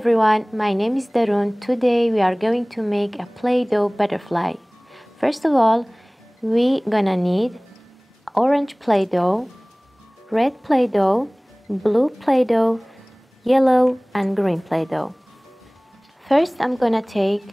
everyone, my name is Daron. Today we are going to make a Play-Doh butterfly. First of all, we gonna need orange Play-Doh, red Play-Doh, blue Play-Doh, yellow and green Play-Doh. First I'm gonna take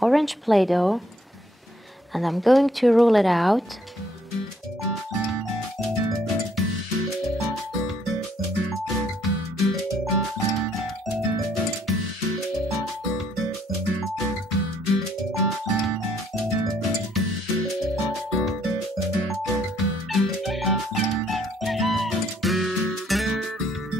orange Play-Doh and I'm going to roll it out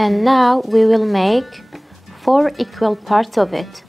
and now we will make four equal parts of it.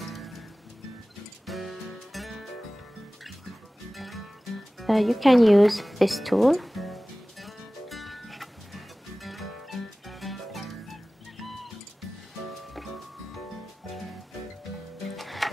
Uh, you can use this tool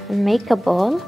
and make a ball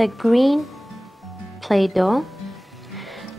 the green Play-Doh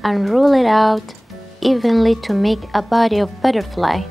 and roll it out evenly to make a body of butterfly.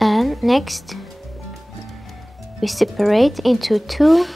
And next we separate into two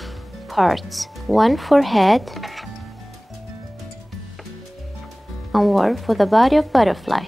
parts one for head and for the body of butterfly.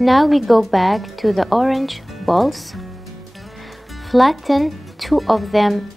Now we go back to the orange balls, flatten two of them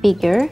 bigger,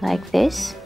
like this.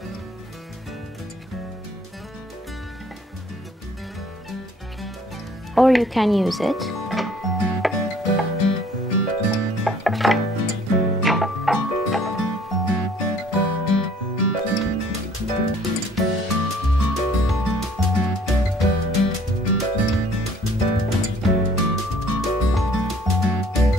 Or you can use it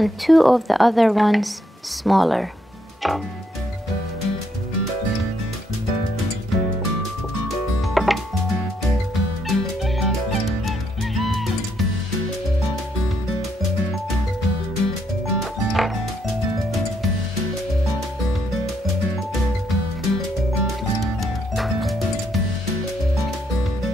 and two of the other ones smaller.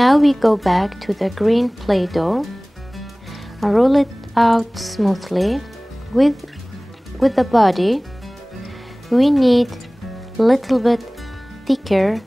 Now we go back to the green Play-Doh and roll it out smoothly with, with the body. We need a little bit thicker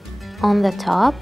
on the top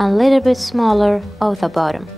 and a little bit smaller of the bottom.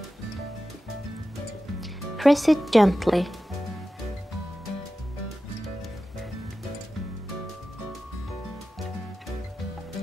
Press it gently.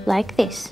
Like this.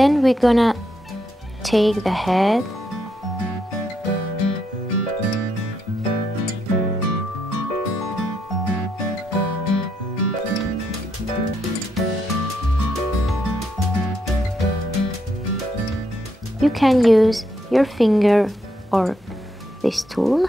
Then we're gonna take the head. You can use your finger or this tool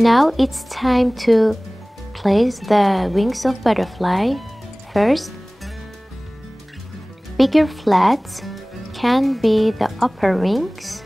Now it's time to place the wings of butterfly. First, bigger flats can be the upper wings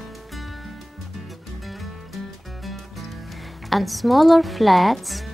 and smaller flats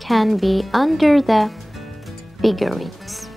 can be under the bigger wings.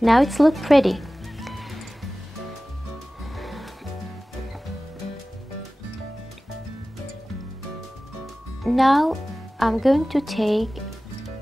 Now it's look pretty. Now I'm going to take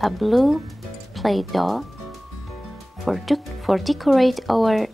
a blue Play-Doh for, for decorate our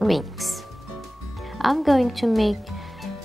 wings. I'm going to make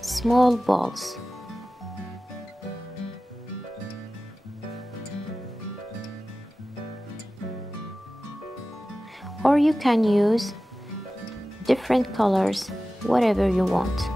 small balls. Or you can use different colors, whatever you want.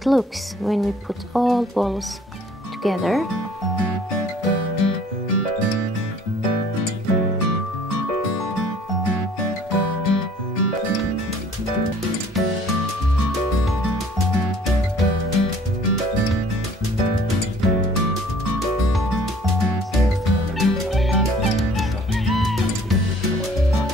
It looks when we put all balls together.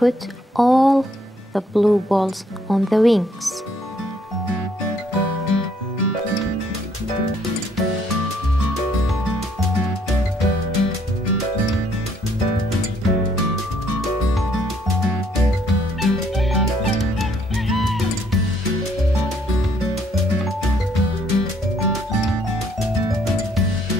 Put all the blue balls on the wings.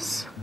More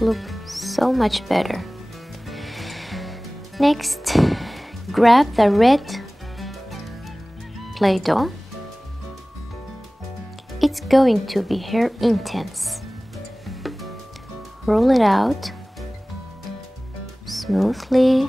look so much better. Next grab the red play-doh. It's going to be hair intense. Roll it out smoothly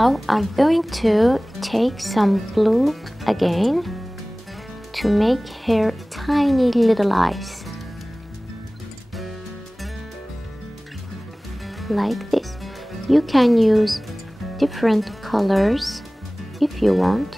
Now I'm going to take some blue again to make her tiny little eyes. Like this. You can use different colors if you want.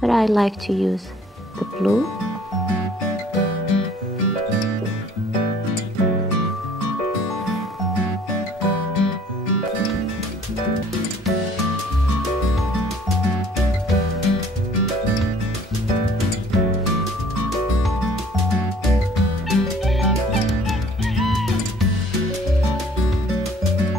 But I like to use the blue.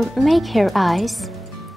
For make her eyes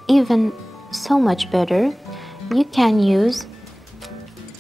even so much better, you can use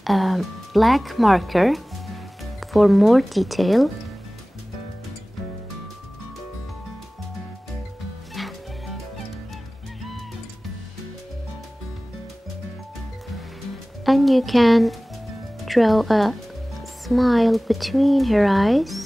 a black marker for more detail. And you can draw a smile between her eyes.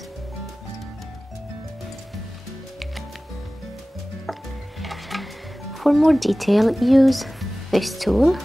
More detail, use this tool.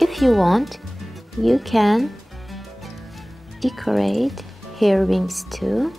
If you want, you can decorate hair wings too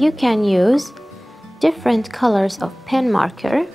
you can use different colors of pen marker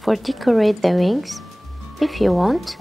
for decorate the wings if you want.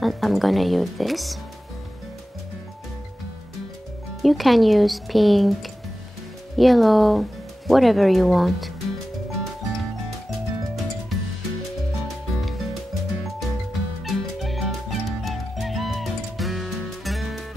And I'm gonna use this. You can use pink, yellow, whatever you want.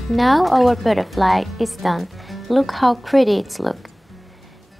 Now our butterfly is done. Look how pretty it's look.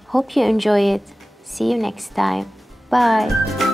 Hope you enjoy it. See you next time. Bye.